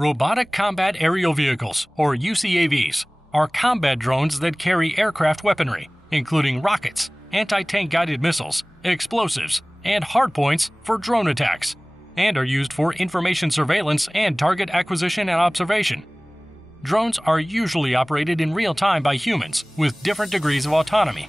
Robotic Combat Aerial Vehicles, or UCAVs, are combat drones that carry aircraft weaponry, including rockets, anti tank guided missiles, explosives, and hardpoints for drone attacks, and are used for information surveillance and target acquisition and observation. Drones are usually operated in real time by humans with different degrees of autonomy.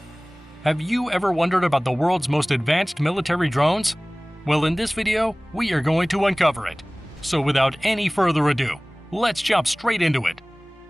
Have you ever wondered about the world's most advanced military drones? Well, in this video, we are going to uncover it. So without any further ado, let's jump straight into it.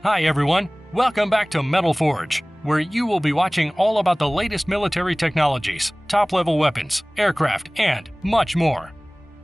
Hi everyone, welcome back to Metal Forge, where you will be watching all about the latest military technologies, top-level weapons, aircraft, and much more.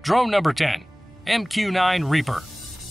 Drone number 10, MQ-9 Reaper.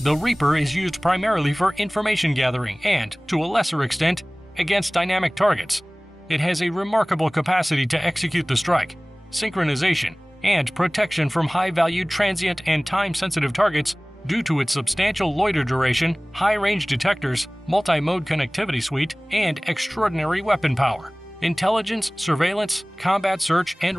The Reaper is used primarily for information gathering and, to a lesser extent, against dynamic targets. It has a remarkable capacity to execute the strike, synchronization, and protection from high valued transient and time sensitive targets due to its substantial loiter duration, high range detectors, multi mode connectivity suite, and extraordinary weapon power. Intelligence, surveillance, combat search and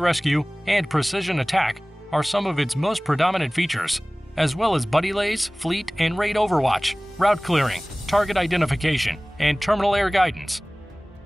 rescue, and precision attack are some of its most predominant features, as well as buddy lays, fleet and raid overwatch, route clearing, target identification, and terminal air guidance.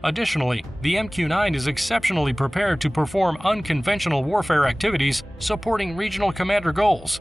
Additionally, the MQ-9 is exceptionally prepared to perform unconventional warfare activities supporting regional commander goals.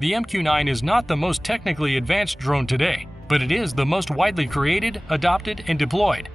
The MQ-9 is not the most technically advanced drone today, but it is the most widely created, adopted, and deployed.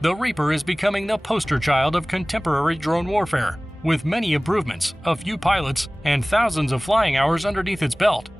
The Reaper is becoming the poster child of contemporary drone warfare, with many improvements, a few pilots, and thousands of flying hours underneath its belt.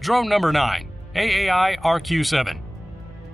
Drone number 9, AAI RQ-7.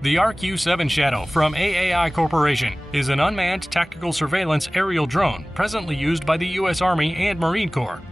The RQ-7 Shadow from AAI Corporation is an unmanned tactical surveillance aerial drone presently used by the U.S. Army and Marine Corps.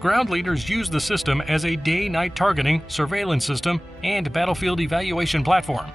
Ground leaders use the system as a day-night targeting, surveillance system, and battlefield evaluation platform.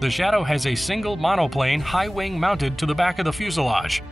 The Shadow has a single monoplane high wing mounted to the back of the fuselage.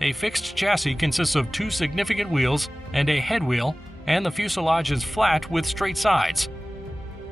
A fixed chassis consists of two significant wheels and a head wheel, and the fuselage is flat with straight sides,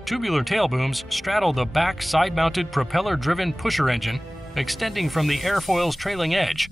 Tubular tail booms straddle the back side mounted propeller driven pusher engine, extending from the airfoil's trailing edge.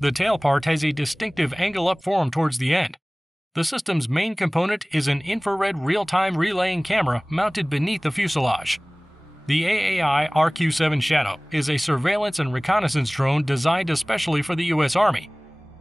The tail part has a distinctive angle up form towards the end. The system's main component is an infrared real time relaying camera mounted beneath the fuselage. The AAI RQ 7 Shadow is a surveillance and reconnaissance drone designed especially for the U.S. Army.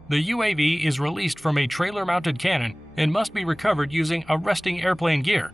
The UAV is released from a trailer mounted cannon and must be recovered using arresting airplane gear.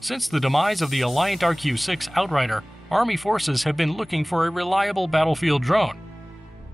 Since the demise of the Alliant RQ-6 Outrider, Army forces have been looking for a reliable battlefield drone.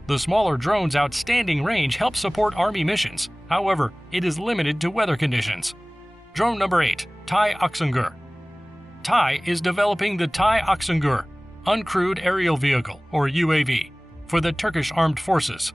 The smaller drone's outstanding range helps support Army missions, however, it is limited to weather conditions. Drone number 8, TAI Aksungur. TAI is developing the TAI Aksungur, Uncrewed Aerial Vehicle, or UAV, for the Turkish Armed Forces.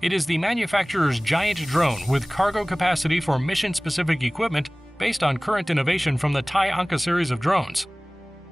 It is the manufacturer's giant drone with cargo capacity for mission specific equipment based on current innovation from the TAI Anka series of drones.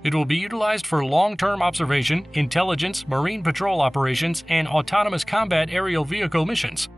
It will be utilized for long term observation, intelligence, marine patrol operations, and autonomous combat aerial vehicle missions.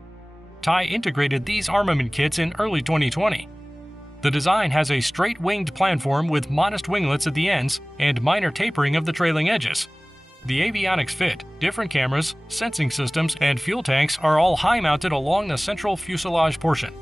TAI integrated these armament kits in early 2020. The design has a straight winged platform with modest winglets at the ends and minor tapering of the trailing edges. The avionics fit, different cameras, sensing systems, and fuel tanks are all high mounted along the central fuselage portion.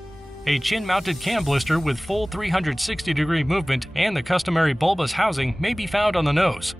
A chin-mounted cam blister with full 360-degree movement and the customary bulbous housing may be found on the nose.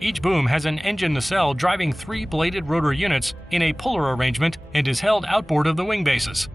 Each boom has an engine nacelle driving three bladed rotor units in a puller arrangement and is held outboard of the wing bases.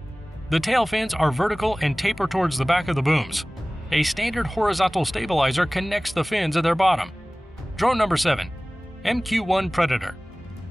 The tail fins are vertical and taper towards the back of the booms. A standard horizontal stabilizer connects the fins at their bottom. Drone number 7 MQ-1 Predator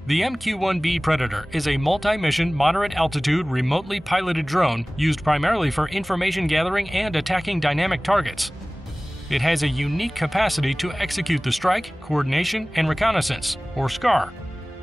the MQ-1B Predator is a multi-mission, moderate-altitude, remotely piloted drone used primarily for information gathering and attacking dynamic targets. It has a unique capacity to execute the strike, coordination, and reconnaissance, or SCAR,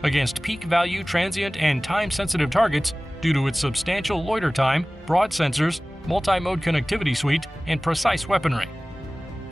against peak value transient and time-sensitive targets due to its substantial loiter time, broad sensors, multi-mode connectivity suite, and precise weaponry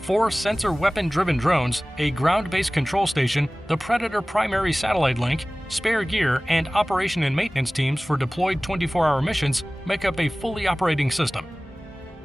four sensor weapon driven drones, a ground based control station, the Predator primary satellite link, spare gear, and operation and maintenance teams for deployed 24 hour missions make up a fully operating system.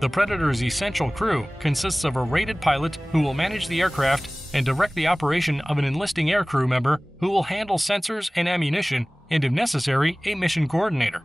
The Predator's essential crew consists of a rated pilot who will manage the aircraft and direct the operation of an enlisting aircrew member who will handle sensors and ammunition, and if necessary, a mission coordinator.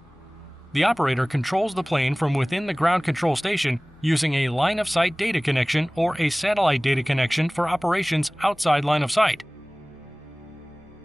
The operator controls the plane from within the ground control station using a line of sight data connection or a satellite data connection for operations outside line of sight.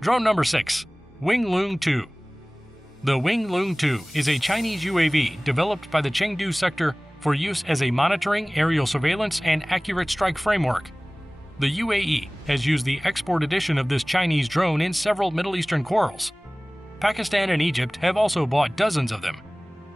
Drone number 6 Wing Loong 2 The Wing Loong 2 is a Chinese UAV developed by the Chengdu sector for use as a monitoring, aerial surveillance, and accurate strike framework. The UAE has used the export edition of this Chinese drone in several Middle Eastern quarrels. Pakistan and Egypt have also bought dozens of them,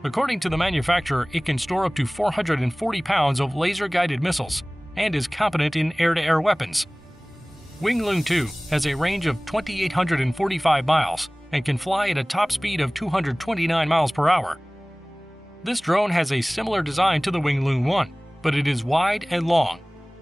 According to the manufacturer, it can store up to 440 pounds of laser guided missiles and is competent in air to air weapons. Wing Loong 2 has a range of 2,845 miles and can fly at a top speed of 229 miles per hour. This drone has a similar design to the Wing Loong 1, but it is wide and long.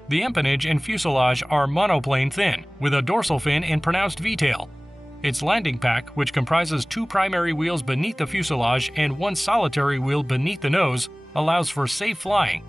The empennage and fuselage are monoplane thin, with a dorsal fin and pronounced V-tail, its landing pack, which comprises two primary wheels beneath the fuselage and one solitary wheel beneath the nose, allows for safe flying.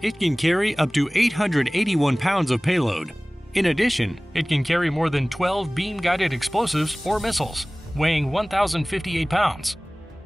It can carry up to 881 pounds of payload. In addition, it can carry more than 12 beam guided explosives or missiles, weighing 1,058 pounds.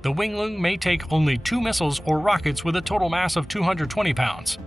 The Wing Loong may take only two missiles or rockets with a total mass of 220 pounds.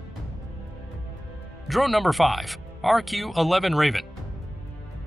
Drone number 5 RQ 11 Raven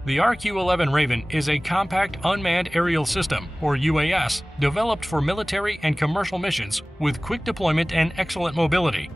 the RQ-11 Raven is a compact unmanned aerial system, or UAS, developed for military and commercial missions with quick deployment and excellent mobility.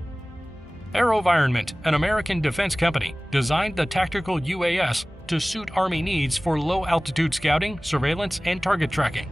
AeroVironment, an American defense company, designed the tactical UAS to suit Army needs for low-altitude scouting, surveillance, and target tracking.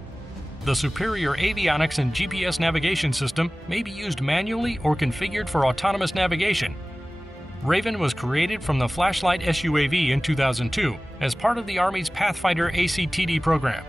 The superior avionics and GPS navigation system may be used manually or configured for autonomous navigation Raven was created from the Flashlight SUAV in 2002 as part of the Army's Pathfinder ACTD program.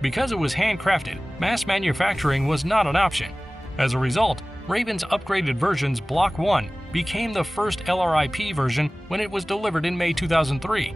Because it was handcrafted, mass manufacturing was not an option. As a result, Raven's upgraded versions Block 1 became the first LRIP version when it was delivered in May 2003.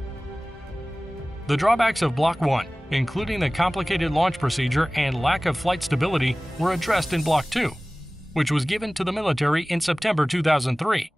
The drawbacks of Block 1, including the complicated launch procedure and lack of flight stability, were addressed in Block 2, which was given to the military in September 2003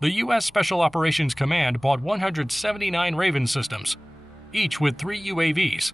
the U.S. Special Operations Command bought 179 Raven systems, each with three UAVs.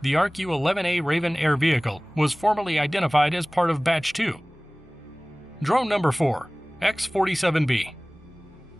The RQ 11A Raven air vehicle was formally identified as part of Batch 2. Drone number 4 X 47B.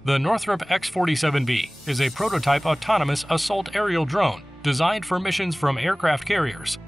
The Northrop X 47B is a prototype autonomous assault aerial drone designed for missions from aircraft carriers.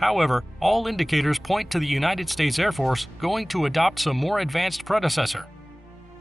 However, all indicators point to the United States Air Force going to adopt some more advanced predecessor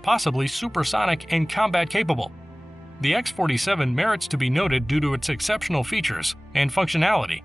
possibly supersonic and combat capable. The X 47 merits to be noted due to its exceptional features and functionality.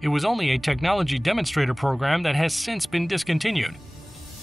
It was only a technology demonstrator program that has since been discontinued.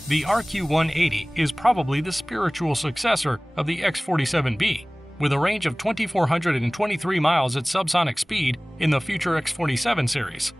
The RQ 180 is probably the spiritual successor of the X 47B, with a range of 2,423 miles at subsonic speed in the future X 47 series.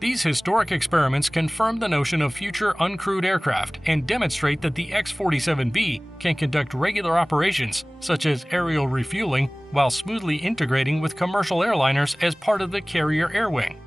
These historic experiments confirm the notion of future uncrewed aircraft and demonstrate that the X 47B can conduct regular operations, such as aerial refueling, while smoothly integrating with commercial airliners as part of the carrier air wing.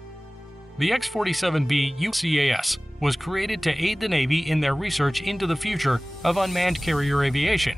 The X 47B UCAS was created to aid the Navy in their research into the future of unmanned carrier aviation.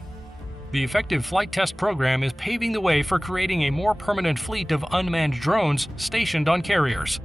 The effective flight test program is paving the way for creating a more permanent fleet of unmanned drones stationed on carriers.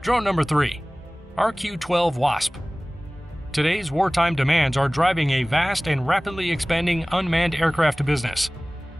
Drone number 3 RQ 12 Wasp. Today's wartime demands are driving a vast and rapidly expanding unmanned aircraft business.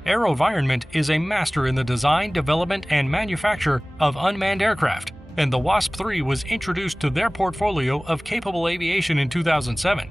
AeroVironment is a master in the design, development, and manufacture of unmanned aircraft, and the Wasp 3 was introduced to their portfolio of capable aviation in 2007.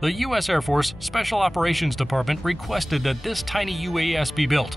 The U.S. Air Force Special Operations Department requested that this tiny UAS be built,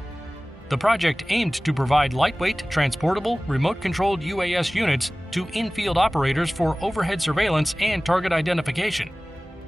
the project aimed to provide lightweight, transportable, remote controlled UAS units to in-field operators for overhead surveillance and target identification.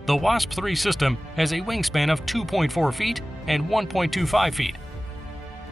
The WASP 3 system has a wingspan of 2.4 feet and 1.25 feet.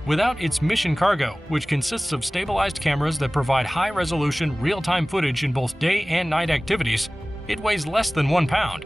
Without its mission cargo, which consists of stabilized cameras that provide high resolution, real time footage in both day and night activities, it weighs less than one pound.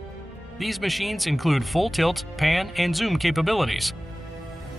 These machines include full tilt, pan, and zoom capabilities,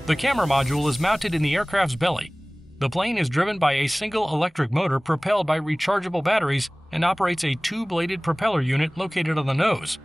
the camera module is mounted in the aircraft's belly. The plane is driven by a single electric motor propelled by rechargeable batteries and operates a two bladed propeller unit located on the nose.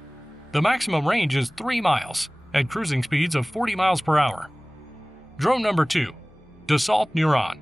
The maximum range is 3 miles, at cruising speeds of 40 miles per hour. Drone number 2 Dassault Neuron.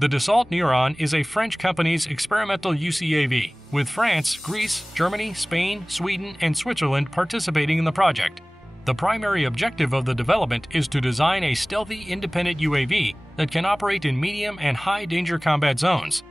The Dassault Neuron is a French company's experimental UCAV, with France, Greece, Germany, Spain, Sweden, and Switzerland participating in the project. The primary objective of the development is to design a stealthy independent UAV that can operate in medium and high danger combat zones.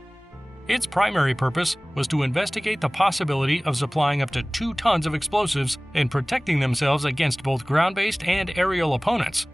Its primary purpose was to investigate the possibility of supplying up to 2 tons of explosives and protecting themselves against both ground based and aerial opponents.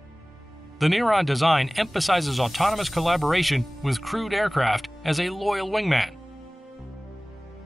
The Neuron design emphasizes autonomous collaboration with crewed aircraft as a loyal wingman.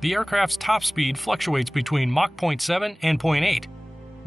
The aircraft's top speed fluctuates between Mach 0.7 and 0.8.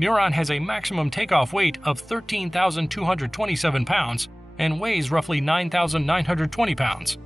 Neuron has a maximum takeoff weight of 13,227 pounds and weighs roughly 9,920 pounds.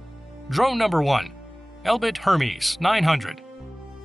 Drone number 1 Elbit Hermes 900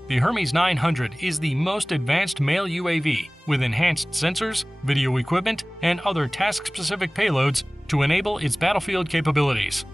the Hermes 900 is the most advanced male UAV with enhanced sensors, video equipment, and other task specific payloads to enable its battlefield capabilities.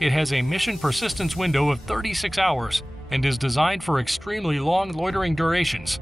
It has a mission persistence window of 36 hours and is designed for extremely long loitering durations.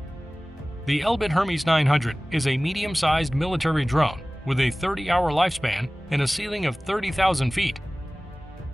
The Elbit Hermes 900 is a medium sized military drone with a 30 hour lifespan and a ceiling of 30,000 feet.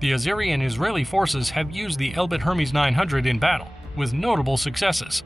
The Azeri and Israeli forces have used the Elbit Hermes 900 in battle with notable successes.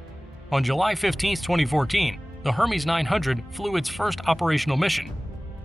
On July 15, 2014, the Hermes 900 flew its first operational mission,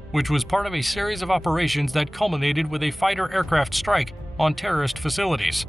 which was part of a series of operations that culminated with a fighter aircraft strike on terrorist facilities.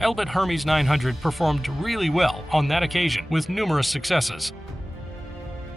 Elbit Hermes 900 performed really well on that occasion with numerous successes.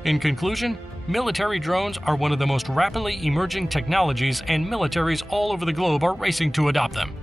In conclusion, military drones are one of the most rapidly emerging technologies, and militaries all over the globe are racing to adopt them.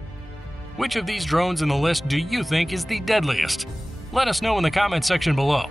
Which of these drones in the list do you think is the deadliest? Let us know in the comment section below.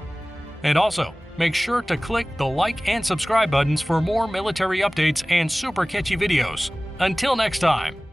And also, make sure to click the like and subscribe buttons for more military updates and super catchy videos. Until next time!